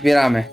Zbieramy.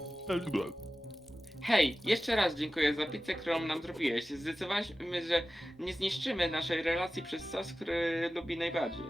Hej, jeszcze raz dziękuję za pizzę, którą nam zrobiłeś. Zdecydowaliśmy, że nie zniszczymy naszej relacji przez sos, który lubi najbardziej.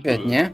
Świetnie.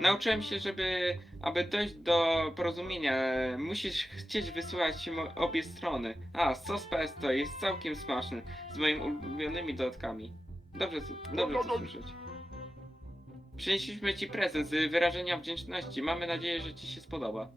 Nauczyłem się, żeby aby dojść do porozumienia, musisz chcieć wysłuchać mo- obie strony. A, sos pesto jest całkiem smaczny, z moimi ulubionymi dodatkami. Dobrze, to- dobrze to słyszeć. Przynieśliśmy ci prezent z wyrażenia wdzięczności. Mamy nadzieję, że ci się spodoba.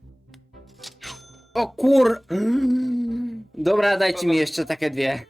O kur... Dobra, dajcie mi jeszcze takie dwie.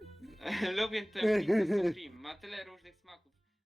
Lubię tę pizzę